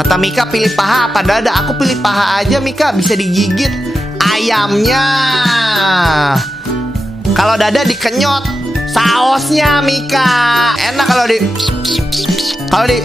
Kata Mika pilih paha apa dada? Aku pilih paha aja Mika bisa digigit ayamnya. Kalau dada dikenyot sausnya Mika. Enak kalau di kalau di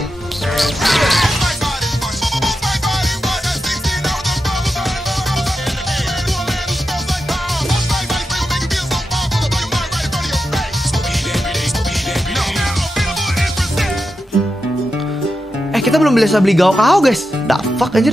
kita belum bisa beli gao kau guys. Da fuck anjir.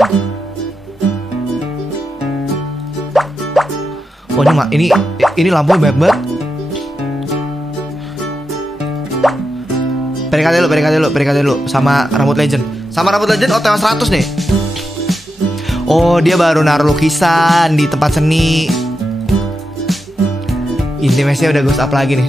Oh ini mah ini ini lampunya banyak banget. PDKT dulu, PDKT dulu, PDKT dulu sama rambut legend. Sama rambut legend OTW 100 nih. Oh, dia baru naruh lukisan di tempat seni. Intimasinya udah ghost up lagi nih.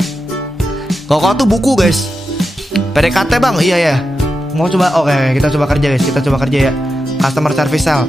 Koko tuh buku, guys. PDKT, Bang. Iya, ya. Mau coba Oke, kita coba kerja, guys. Kita coba kerja ya. Customer service sale.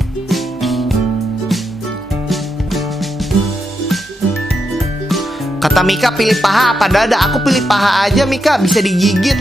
Kata Mika pilih paha apa dada? Aku pilih paha aja Mika bisa digigit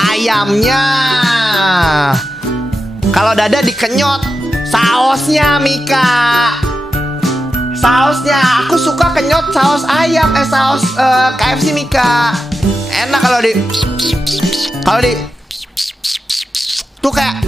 ayamnya. Kalau dada dikenyot sausnya Mika. Sausnya aku suka kenyot saus ayam eh saus eh, KFC Mika. Enak kalau di kalau di tuh kayak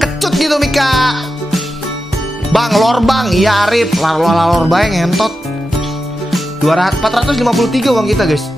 kecut gitu Mika. Bang, lor bang, iya Arif, lor lor bang ngentot. 200 453 uang kita guys.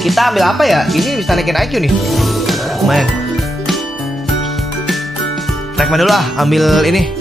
Kita ambil apa ya? Ini bisa naikin IQ nih. Lumayan. Trackman dulu lah? Ambil ini.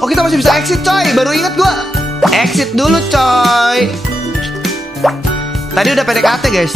Oh kita masih bisa exit coy. Baru inget gua. Exit dulu coy. Tadi udah PDKT guys.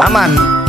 Aman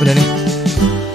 Udah nih.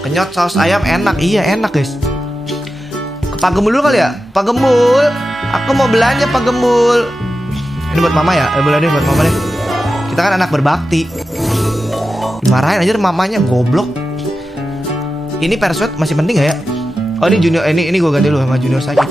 Kenyot saus ayam enak. Iya enak guys. Pak Gemul dulu kali ya? Pak Gemul. Aku mau belanja Pak Gemul. Ini buat mama ya? Eh boleh deh buat mama deh. Kita kan anak berbakti. Dimarahin aja mamanya Goblok. Ini persuade masih penting gak ya? Oh ini junior Ini ini gue ganti dulu sama junior sakit.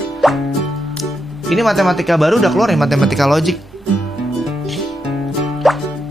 Ini matematika baru udah keluar ya Matematika logic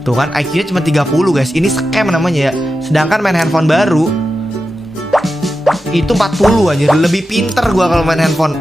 Tuh kan. IQ-nya cuma 30 guys. Ini scam namanya ya. Sedangkan main handphone baru itu 40 aja lebih pinter gua kalau main handphone.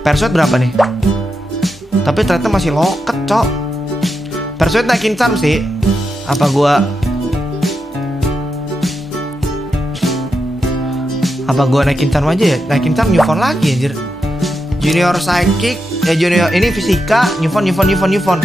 Persuade berapa nih? Tapi ternyata masih loket cok. Persuade naikin charm sih. Apa gua apa gua naikin charm aja ya? Naikin charm new phone lagi anjir. Junior psychic ya junior ini fisika new phone new phone new phone new phone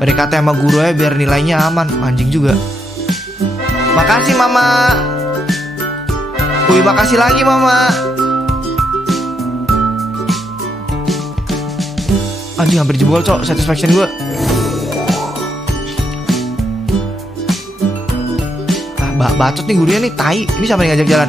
PDKT sama guru ya biar nilainya aman. Anjing juga. Makasih mama. Wih makasih lagi mama. Anjing hampir jebol cok. Satisfaction gue ah, ba Bacot nih gurunya nih. Tai. Ini siapa yang ngajak jalan?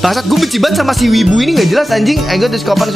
Bangsat gue benci banget sama si wibu ini. Gak jelas anjing. I got this kapan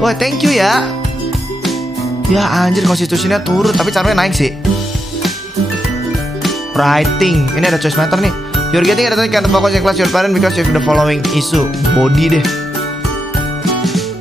Wah thank you ya Ya anjir konstitusinya turun Tapi caranya naik sih Writing Ini ada choice matter nih You're getting kind of focus in class your parent because you have the following issue Body deh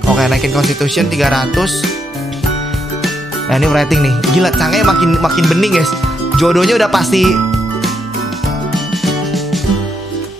Oke naikin constitution 300 Nah ini writing nih Gila cangnya makin makin bening guys Jodohnya udah pasti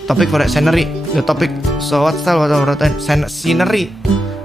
Topik for scenery The topic So what style what Scenery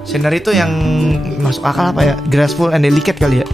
Scenery itu yang masuk akal apa ya? Graceful and delicate kali ya?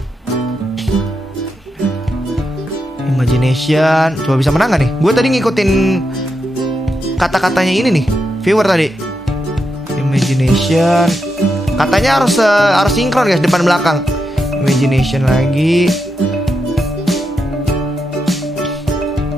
Imagination. Coba bisa menang gak nih? Gue tadi ngikutin Kata-katanya ini nih Viewer tadi. Imagination. Katanya harus uh, harus sinkron guys Depan belakang. Imagination lagi.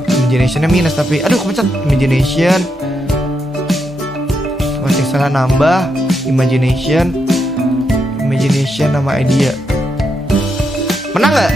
Imaginationnya minus tapi Aduh kepencet. Imagination. Masih salah nambah Imagination. Imagination nama idea. Menang gak?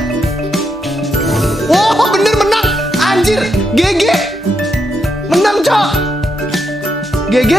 Wow bener menang? Anjir GG Menang cok. GG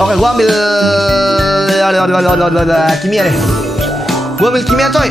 Oke gua ambil Kimia deh. Gua ambil kimia coy.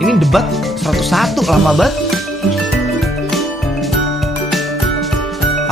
Ini debat 101 lama banget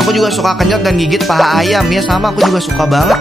Aku juga suka kenyot dan gigit paha ayam ya sama aku juga suka banget.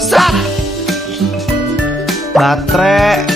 Sat. Baterai.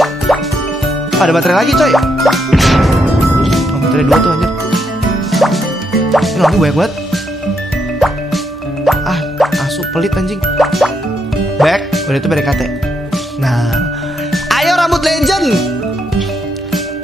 Oh, Ada baterai lagi coy. Oh, Baterai dua tuh anjir. Ini lampu banyak banget. Ah asu pelit anjing. Back. Udah itu PDKT Nah. Ayo rambut legend.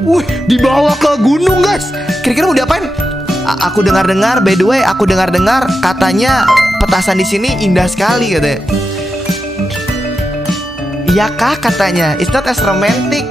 Wih dibawa ke gunung guys. Kira-kira mau diapain? Aku dengar-dengar by the way aku dengar-dengar katanya petasan di sini indah sekali katanya. Iya kah katanya? It's not as romantic.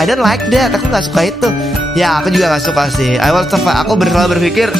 I don't like that. Aku nggak suka itu. Ya aku juga nggak suka sih. I was aku selalu berpikir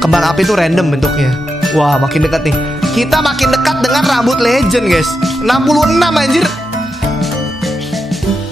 kembang api itu random bentuknya. Wah makin dekat nih. Kita makin dekat dengan rambut legend guys. 66 anjir.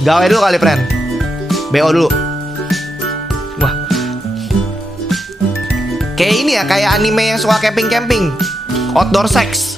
Gawe dulu kali friend. BO dulu. Kayak ini ya, kayak anime yang suka camping-camping. Outdoor sex.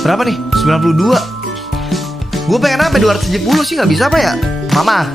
Berapa nih? 92 Gue pengen apa? 270 sih nggak bisa apa ya? Mama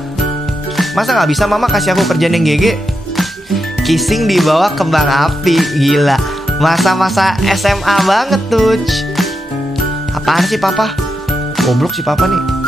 Masa nggak bisa mama kasih aku kerjaan yang GG? Kissing di bawah kembang api Gila Masa-masa SMA banget tuh Apaan sih papa? Goblok sih papa nih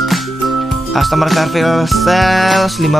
Customer service sales 15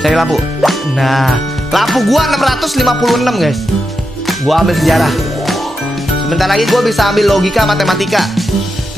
Cari lampu Nah Lampu gua 656 guys. Gua ambil sejarah. Sebentar lagi gue bisa ambil logika matematika.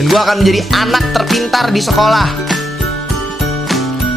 Dan gue akan menjadi anak terpintar di sekolah.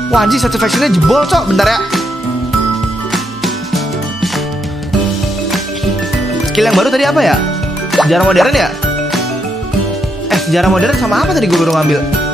Wah anjing satisfactionnya jebol cok. Bentar ya. Skill yang baru tadi apa ya? Sejarah modern ya? Eh sejarah modern sama apa tadi gue baru ngambil?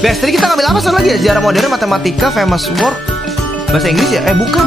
Tadi kita ngambil apa? Satu lagi ya? Sejarah modern, matematika, famous word Bahasa Inggris ya? Eh bukan.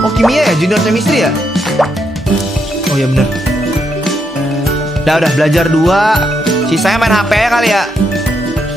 Oh kimia ya, junior chemistry ya? Oh iya bener. Udah udah belajar dua. Sisanya main HP ya kali ya.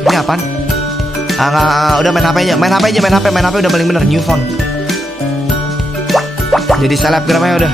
Ini apaan? Ah, nggak, nggak, udah main HP aja, main HP aja, main HP, main HP udah paling bener, new phone. Jadi selebgram aja udah.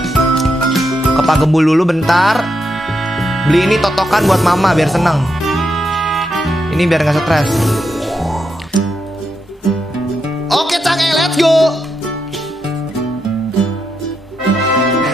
Ke Pagembul dulu bentar. Beli ini totokan buat mama biar senang Ini biar nggak stres Oke Cange, let's go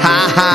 Haha.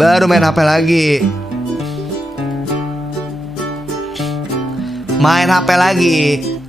Baru main HP lagi. Main HP lagi.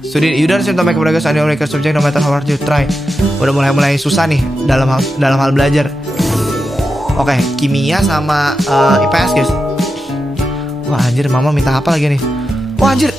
Studi you don't seem to make progress on your subject no matter how try. Udah mulai-mulai susah nih dalam hal, dalam hal belajar. Oke, kimia sama uh, IPS guys. Wah anjir, mama minta apa lagi nih? Wah anjir.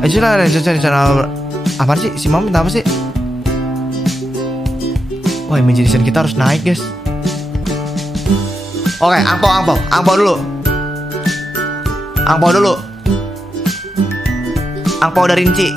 Anjir ada channel apa sih? Si mama minta apa sih? Wah imagination kita harus naik guys Oke angpo angpo Angpo dulu Angpo dulu Angpo dari Rinci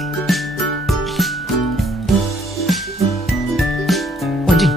Wajing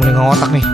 Mulai ngotak nih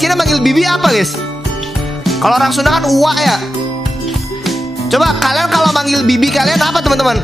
Cina manggil Bibi apa guys? Kalau orang Sunda kan Uwa ya Coba kalian kalau manggil Bibi kalian apa teman-teman?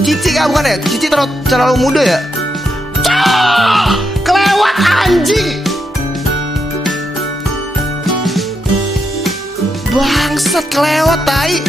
Cici kan bukan ya? Cici terlalu, terlalu muda ya? Cah! Kelewat anjing Bangsat kelewat tai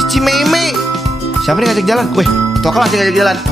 Cici Meme Siapa nih ngajak jalan? Tuh kelas ngajak jalan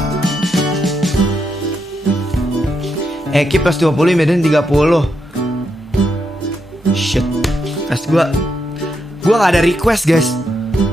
Eki plus 20, Medan 30 Shit. Tes gua Gua gak ada request guys.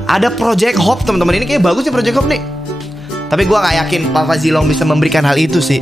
Ada Project Hop teman-teman. Ini kayak bagus nih Project Hop nih. Tapi gua gak yakin Papa Zilong bisa memberikan hal itu sih.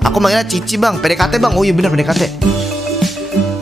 Aku manggilnya Cici bang. PDKT bang. Oh iya bener PDKT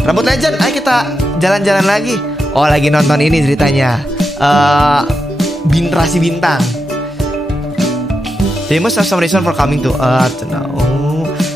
Rambut Legend. Ayo kita jalan-jalan lagi. Oh lagi nonton ini ceritanya. Uh, Bintrasi Bintang. Famous have some reason for coming to Earth. Nah, Oh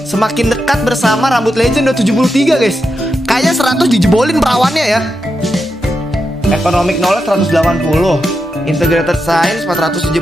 Semakin dekat bersama rambut legend udah 73 guys. Kayaknya 100 dijebolin perawannya ya. Economic knowledge 180 Integrated science 475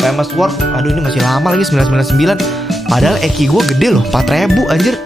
Famous word Aduh ini masih lama lagi 999 Padahal Eki gue gede loh 4000 anjir.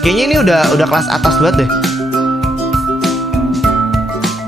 Kayaknya ini udah udah kelas atas banget deh.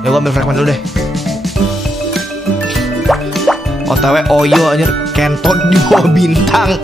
Ya gue ambil fragment dulu deh OTW Oyo anjir. Kenton di bawah bintang.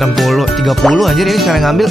60 30 anjir ini sekarang ngambil.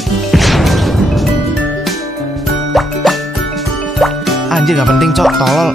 Anjir gak penting cok. Tolol.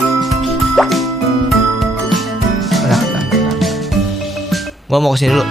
Nah, nah, nah. Gua mau ke sini dulu.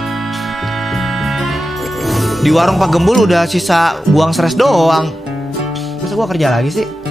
Di warung Pak Gembul udah sisa buang stres doang. Masa gua kerja lagi sih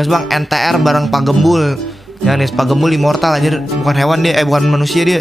Guys bang NTR bareng Pak Gembul. Jangan nih Pak Gembul immortal anjir. Bukan hewan dia Eh bukan manusia dia.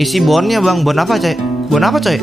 Isi bonnya bang. Bon apa coy? Bon apa coy?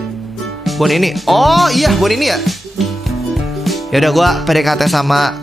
Bon ini. Oh iya bon ini ya? Ya udah gua PDKT sama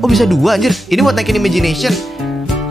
Oh bisa dua anjir. Ini buat naikin imagination.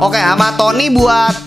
Oke sama Tony buat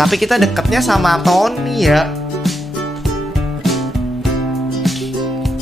Tapi kita deketnya sama Tony ya.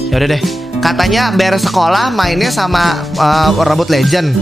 Ya udah deh Katanya beres sekolah mainnya sama uh, Rebut Legend.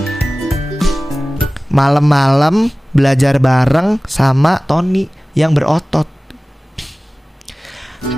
Malam-malam belajar bareng sama Tony yang berotot.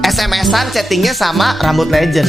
SMS-an chattingnya sama Rambut Legend.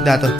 Udah tuh.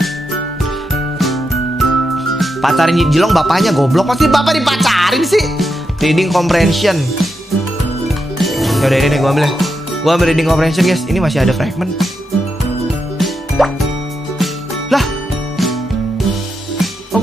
Pacarin Jilong bapaknya goblok. Pasti bapak dipacarin sih. Reading comprehension. Yaudah ini gue ambil ya. Gue ambil reading comprehension guys. Ini masih ada fragment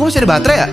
gue masih ada baterai ya?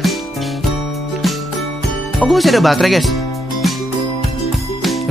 Oh gue masih ada baterai guys.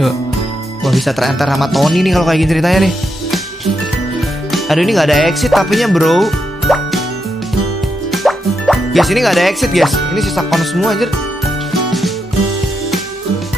Yuk. Wah bisa terantar sama Tony nih kalau kayak gini ceritanya nih. Aduh ini gak ada exit tapinya bro. Guys ini gak ada exit guys. Ini sisa kon semua anjir.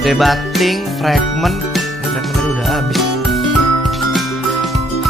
Debating Fragment. Ini fragment tadi udah habis.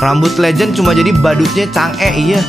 Rambut legend cuma jadi badutnya Chang'e iya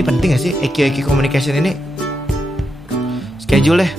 Ini penting gak sih EQ-EQ communication ini Schedule deh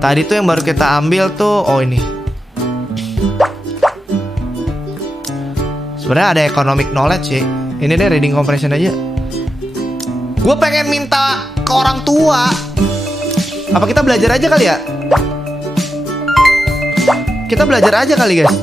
Tadi tuh yang baru kita ambil tuh Oh ini Sebenarnya ada economic knowledge sih. Ini deh reading comprehension aja. Gue pengen minta ke orang tua. Apa kita belajar aja kali ya? Kita belajar aja kali guys.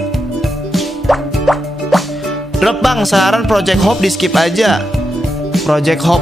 Drop bang, saran Project Hope di skip aja. Project Hope.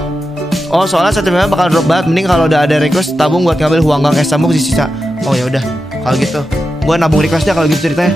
Oh soalnya satu memang bakal drop banget. Mending kalau udah ada request tabung buat ngambil uang gang es tabung di sisa. Oh ya udah, kalau gitu, gue nabung requestnya kalau gitu ceritanya.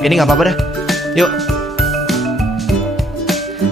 Ini nggak apa-apa deh. Yuk,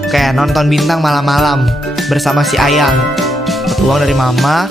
Kayak nonton bintang malam-malam bersama si Ayang. Dapat uang dari mama,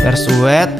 bersuet.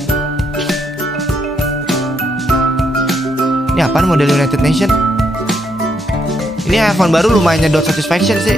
Ini apaan model United Nation? Ini iPhone baru lumayan nyedot satisfaction sih.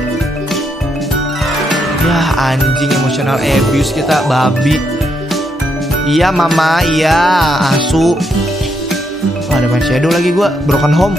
Ya anjing emotional abuse kita babi. Iya mama, iya asu. Wah, ada main shadow lagi gua, broken home.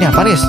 Ini apa nih?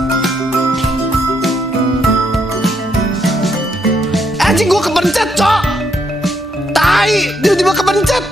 Anjing gue kepencet cok Tai Tiba-tiba kepencet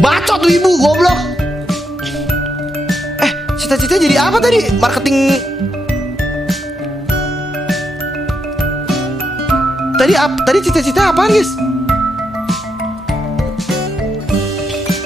Bacot tuh ibu goblok Eh cita-cita jadi apa tadi Marketing Tadi ap, tadi cita-cita apa guys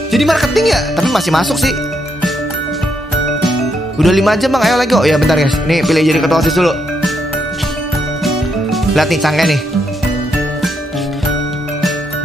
Jadi marketing ya? Tapi masih masuk sih. Udah 5 jam bang. Ayo lagi Oh ya bentar guys Nih pilih jadi ketua osis dulu. Lihat nih cangkeh nih.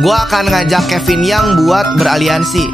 Gue akan ngajak Kevin Yang buat beraliansi.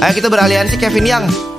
Ayo kita beraliansi Kevin Yang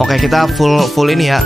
Oke kita full full ini ya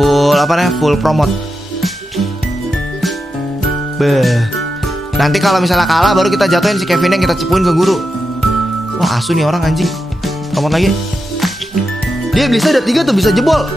Full apa nih Full promote Beh Nanti kalau misalnya kalah baru kita jatuhin si Kevin yang kita cepuin ke guru Wah asu nih orang anjing Promote lagi Dia bisa ada tiga tuh bisa jebol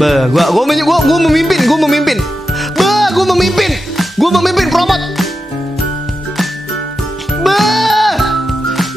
Be, gua gua gua gua memimpin, gua memimpin. Be, gua memimpin. Gua memimpin promot. Be.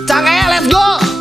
Cange, let's go.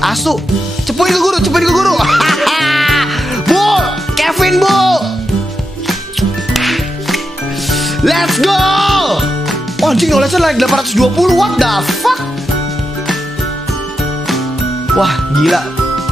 Asu. Cepuin ke guru, cepuin ke guru. bu, Kevin, Bu. Let's go. Oh, anjing knowledge like 820. What the fuck? Wah, gila.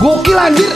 Gokil anjir.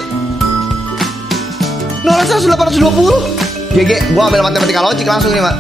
Knowledge 820 GG, gua ambil matematika logik langsung nih, Mak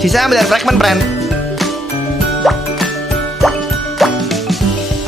Sisanya ambil fragment, friend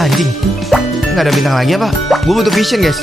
Anjing. Nggak ada bintang lagi apa? Gue butuh vision guys.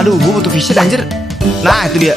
Aduh, gue butuh vision anjir. Nah, itu dia.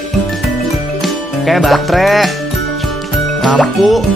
Kayak baterai, lampu,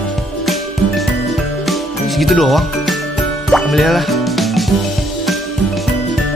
segitu doang. Ambil lah.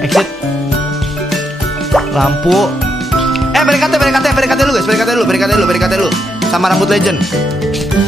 Exit. Lampu. Eh, PDKT, PDKT, PDKT dulu guys, PDKT dulu, PDKT dulu, PDKT dulu. Sama rambut legend.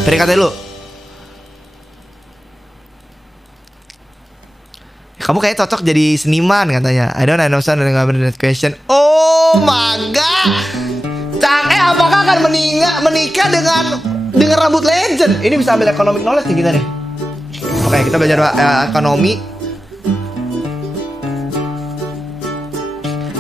PDKT dulu. Kamu kayak cocok jadi seniman katanya. I don't understand that question. Oh my god. Cang, eh apakah akan menikah menikah dengan dengan rambut legend? Ini bisa ambil economic knowledge nih kita nih. Oke, kita belajar uh, ekonomi.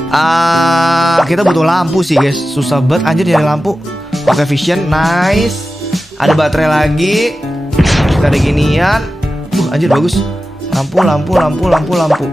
Uh, kita butuh lampu sih, guys. Susah banget anjir nyari lampu. Oke, vision, nice. Ada baterai lagi. Kita ada ginian. Uh, anjir bagus. Lampu, lampu, lampu, lampu, lampu.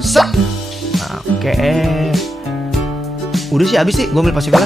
Set. Nah, Oke. Okay. Udah sih habis sih, gue ambil pasif lah.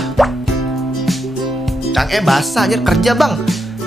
Kang eh basah aja kerja bang.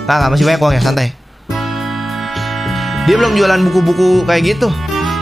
Nah, gak masih banyak uang ya santai. Dia belum jualan buku-buku kayak gitu.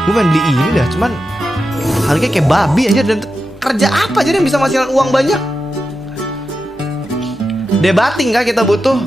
Gue main beli ini dah, cuman harganya kayak babi aja dan kerja apa aja yang bisa menghasilkan uang banyak. Debating kah kita butuh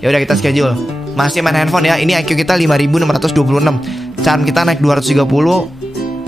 Ya udah kita schedule. Masih main handphone ya. Ini IQ kita 5626. Charm kita naik 230.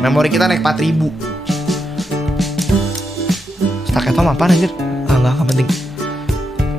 Memori kita naik 4000. Stack atom apa anjir? Ah enggak, enggak penting.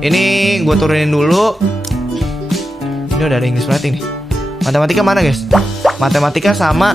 Ini gue turunin dulu. Ini udah ada English writing nih. Matematika mana guys? Matematika sama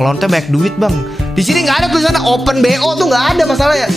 ngelonte banyak duit bang. Di sini nggak ada tulisan open BO tuh nggak ada masalah ya.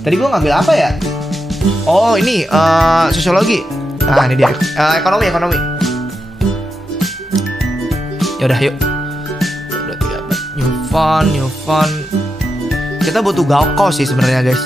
Tadi gue ngambil apa ya? Oh ini uh, sosiologi. Nah ini dia uh, ekonomi ekonomi. Ya udah yuk. New font new font. Kita butuh gaoko sih sebenarnya guys.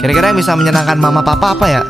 Kira-kira yang bisa menyenangkan mama papa apa ya?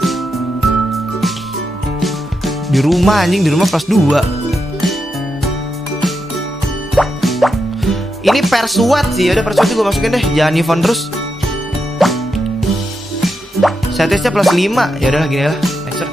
Di rumah anjing di rumah plus 2 Ini persuat sih, udah persuat gue masukin deh. Jangan font terus. Statisnya plus 5 Ya udahlah gini lah. Next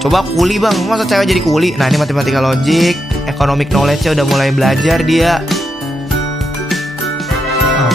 Coba kuli bang. Masa cewek jadi kuli? Nah ini matematika logik Economic knowledge-nya udah mulai belajar dia.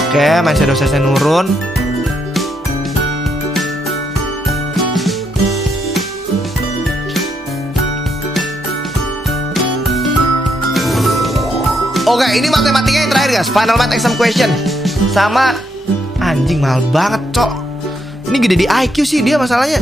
Oke main shadow size nurun. Oke, ini matematika yang terakhir guys. Final math exam question. Sama Anjing mahal banget, cok. Ini gede di IQ sih dia masalahnya.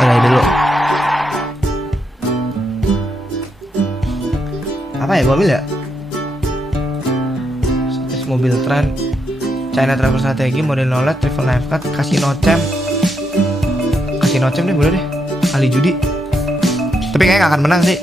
Ada dulu. Apa ya gue ambil ya? Mobil tren China travel strategi, model knowledge, travel life card, kasino cem Kasino cem deh boleh deh Ali judi Tapi kayaknya gak akan menang sih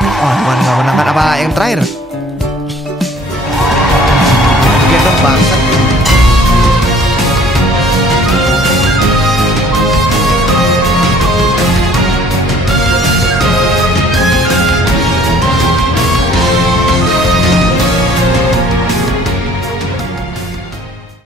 Oh, bukan gak menang kan? Apa yang terakhir?